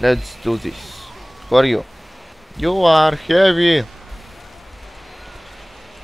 Let's do this. For you? You are heavy.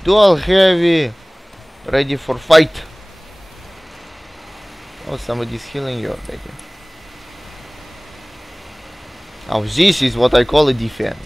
Dual heavy. Ready for fight. Oh, somebody's healing you already. Oh, this is what I call a defend.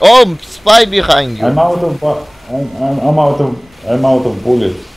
Oh, spy behind you. I'm out of I'm, I'm, I'm out of I'm out of bullets.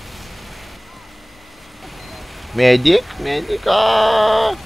Medic, medic. Ah.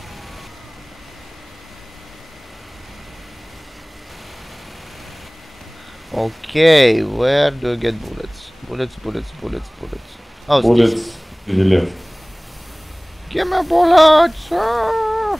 Okay, where do I get bullets? Bullets, bullets, bullets, bullets. Oh. Bullets to the left. Give me bullets! Ah.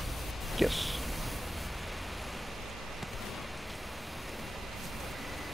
Yes.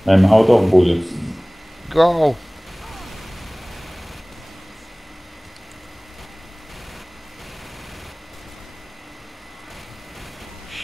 I'm out of bullets. Go!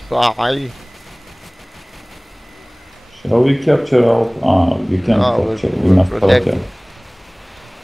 Spy! Shall we capture our ah we can Ah, we're- capture we're enough protected.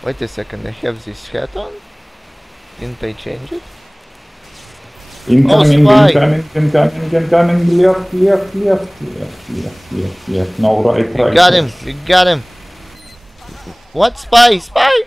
Wait a second, I have this hat on? Didn't I change it? Incoming, spy. incoming, incoming, incoming, left, left, left, left, left, left, left, no right, We right. got right. him! We got him! What? Spy! Spy!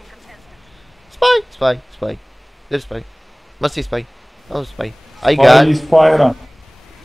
Spy! Spy! Spy! There's spy. Must be spy. Oh, spy. I got. Spy, Spyra.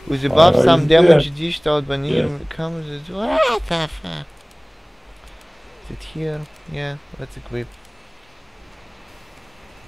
With above Spy some damage dished out by near comes. It, what the fuck? Is it here? Yeah, let's equip.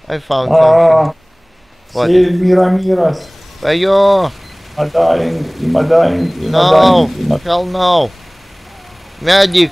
I found Ah, What? save me, Ramirez. something. Ayo! I'm dying, I'm dying, I'm No! dying. Hell no! Medic!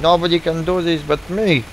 Nobody can do this but me!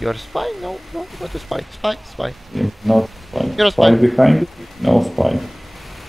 You're a spy? No, no, not a spy. Spy, spy. Not spy. You're a spy spy. behind you? No spy.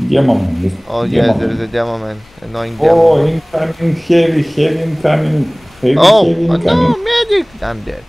Demon. is- Oh yes, demon. there is a demo man. Annoying demo. Oh, incoming, heavy, heavy incoming, heavy, Oh, heavy oh incoming. no, medic! I'm dead.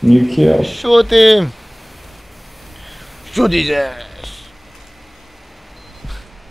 Help. Shoot him! Shoot his ass!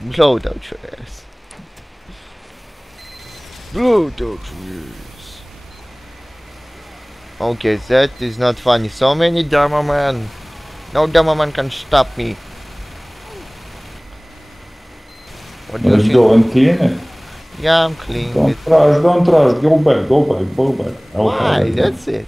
Blow out your ass. Blow out your ass. Okay, that is not funny. So many demo man. No demo man can stop me. What do you Let's go and clean it. Yeah, I'm clean. Don't It- rush, don't rush. Go back, go back, go back. I'll Why? That's it.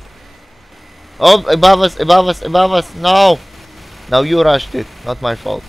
Oh, above us, above us, above us. No! Now you rushed it. Not my fault.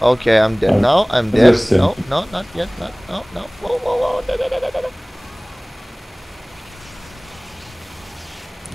Okay, I'm dead now. I'm dead. No, no, not yet. Not, no, no. Whoa, whoa, whoa. Da, da, da, da, da, da.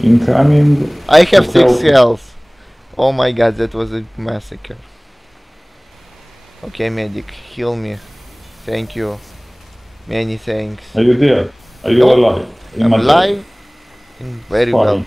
Incoming. I have six health. Oh my god, that was a massacre. Okay, medic, heal me. Thank you. Many thanks. Are you there? Are you No. alive? I'm Am alive. Very well.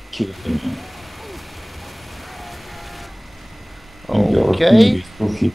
Okay. ping is 250.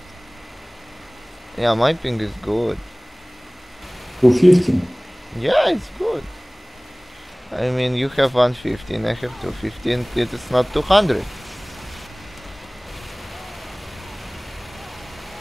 Yeah, my ping is good. 250. Yeah, it's good. I mean, you have 115, I have 215, it is not 200.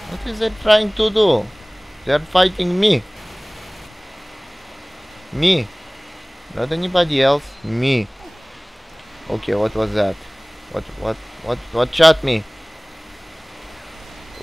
What is they trying to do? They are fighting me. Me. Not anybody else. Me. Okay, what was that? What, what, what, what shot me?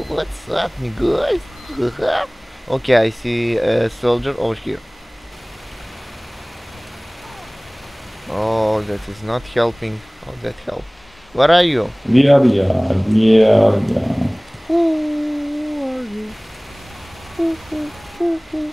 What's up, me guys? okay, I see a soldier over here. Oh, that is not helping. Oh, that helped. Where are you? Where you? Where you? Who are you? Who, who, who, who?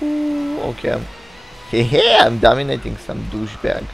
Who? Okay, I'm. Hey, I'm dominating some douchebag.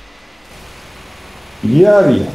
Where are you?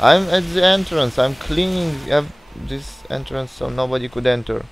I'm at the entrance. I'm cleaning ev- this entrance so nobody could enter.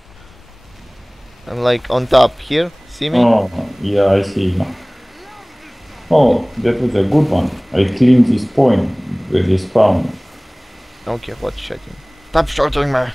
I'm like on top here. See me? Oh, yeah, I see now. Oh, that was a good one. I cleaned this point with this spawn. Okay, what's shooting? Stop shooting me!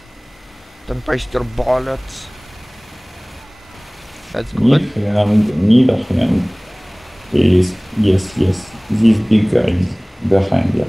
Don't waste your bullets. That's good. Need hand, need a hand. Yes, yes, yes. These big guys behind you.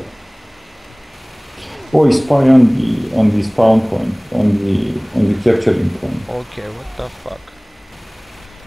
Oh, spy on the on the spawn point, on the on the capturing point. Okay, what the fuck?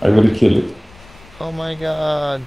I will kill it. Oh my god.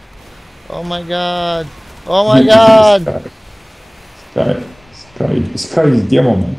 Oh my god. Oh my god. Sky. Sky. Sky is demo man.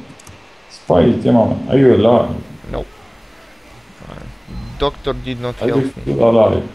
Spy is demo man. Are you alive? No. Doctor did not Are you help me. still alive?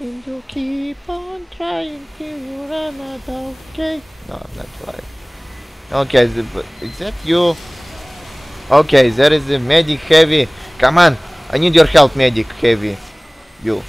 And you keep on trying till you run out of cake. No, I'm not alive. Okay, the, is that you? Okay, there is a medic heavy. Come on, I need your help, medic heavy. You.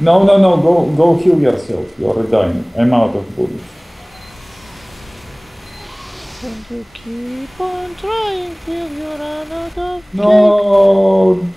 No, no, no. Go, go heal yourself. You're dying. I'm out of bullets. And you keep on trying till you run out of cake. No.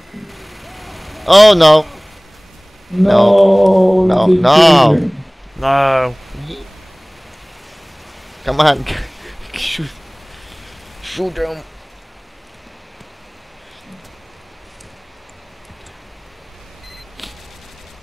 Oh no. No. No, they no. No. Come on. Shoot. Shoot him.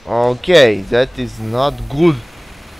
Okay, that is not good.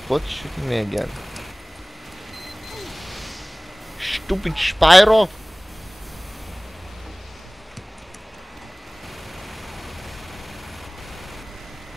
What shooting me again? Stupid Spyro.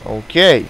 Okay.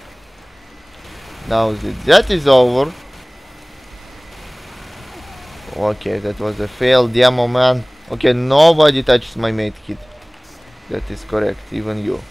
Now that that is over. Okay, that was a failed demo man. Okay, nobody touches my mate kit. That is correct, even you.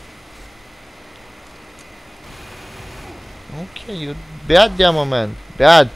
Okay, you bad demo man. Bad.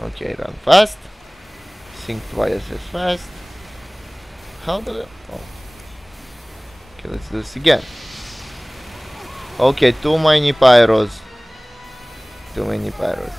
Okay, run fast. Think twice as fast. How do I... Oh. Okay, let's do this again. Okay, too many pyros. Too many pyros.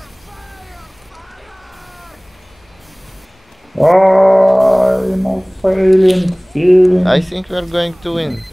Oh, I'm failing, failing. I think we're going to win.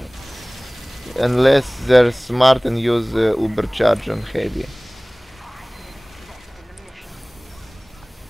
Unless they're smart and use uh, Uber charge on heavy.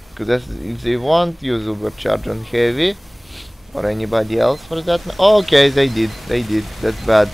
Because if they won't use Uber charge on heavy, or anybody else for that okay, they did, they did, that's bad.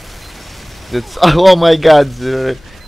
That's, oh my god,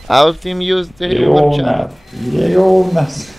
our team used the Uber charge. Leonas.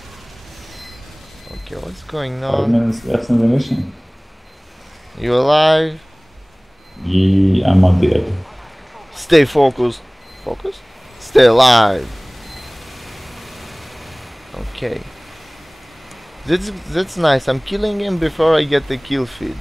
Okay, what's going Five on? minutes left in the mission. You alive? Yeah, I'm not dead. Stay focused. Focus? Stay alive. Okay. That's that's nice. I'm killing him before I get the kill feed.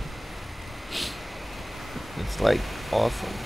It's like awesome.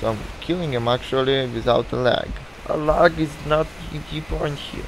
So I'm killing him actually without a lag. A lag is not the key point here.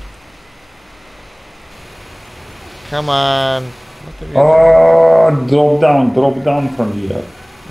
Come on. What are you doing? Oh, drop down, drop down from here.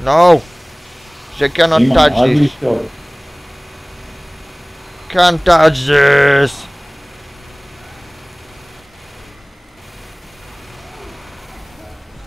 No! She cannot Iman, touch ugly this. shot. Can't touch this!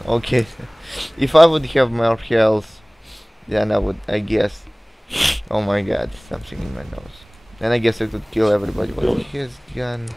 Okay, if I would have more health, then I would, I guess. Oh my god, something in my nose. Then I guess I could kill everybody. What his gun?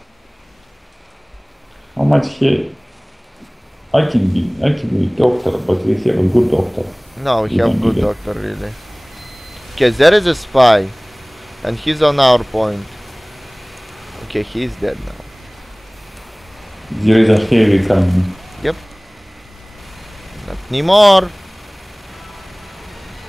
How much he? I can be, I can be doctor, but we have a good doctor. No, we have good doctor really. Okay, there is a spy, and he's on our point. Okay, he's dead now. There is a heavy coming. Yep. Not anymore.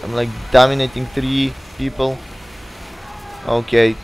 I'm like dominating three people. Okay.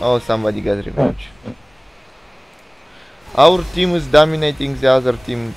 Oh, somebody got revenge. Our team is dominating the other team.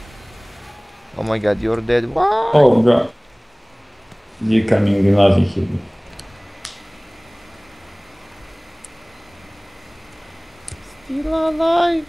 Oh my god, you're dead. What? Oh god. You coming another heavy. Still alive.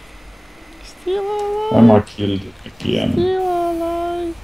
Still alive. I'm a killed again. Still alive.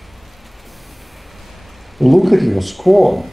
Look at your score.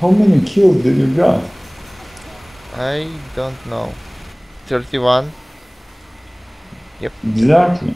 How many kills did you got? I don't know. 31. Yep. Exactly.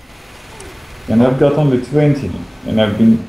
And I've got only 20. And I've been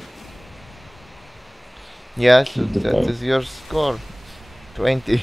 Yes, the that is your score. 20.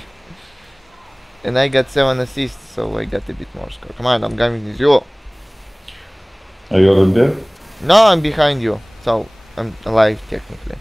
And I got 7 assists, so I got a bit more score. Come on, I'm coming with you. Are you already dead? No, I'm behind you, so I'm alive technically.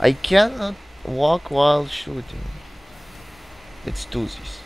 I cannot walk while shooting. Let's do this.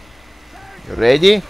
You ready?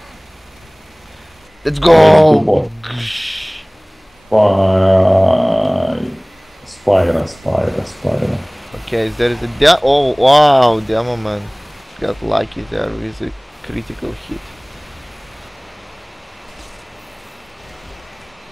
Let's go! Five. Spyra, Spyra, Spyra. Okay, there is a oh wow, demo man got lucky there with a critical hit.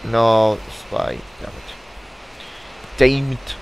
No, spy, damn it. Damn it.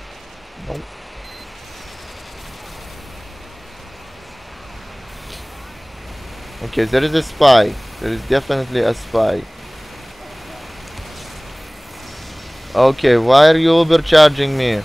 No. Okay, there is a spy. There is definitely a spy. Okay, why are you overcharging me?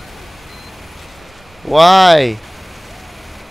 Why?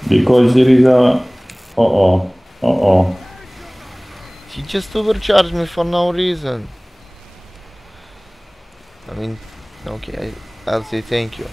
Because there is a... Uh-oh, uh-oh. He just overcharged me for no reason. I mean, okay, I, I'll say thank you.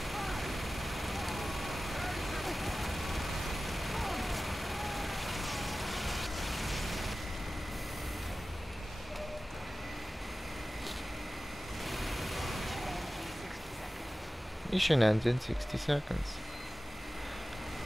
Mission ends in 60 seconds.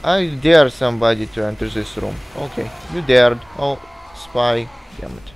I dare somebody to enter this room. Okay, you dared. Oh, spy. Damn it.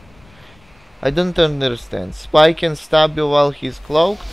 I don't understand. Spy can stab you while he's cloaked?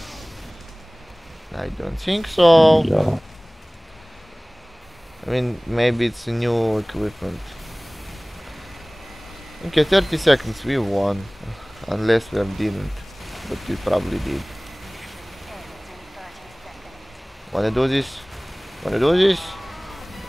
I don't think so. Yeah. I mean, maybe it's a new equipment. Okay, 30 seconds, we won. Unless we didn't. But we probably did. Wanna do this? Wanna do this?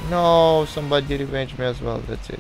No, somebody revenge me as well, that's it.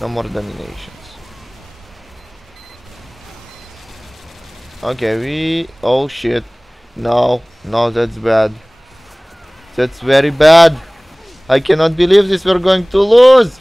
No more dominations. Okay, we... Oh shit. No, no, that's bad. That's very bad. I cannot believe this, we're going to lose.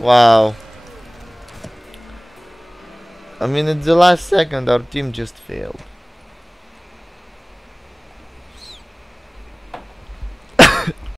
Wow. I mean, at the last second, our team just failed.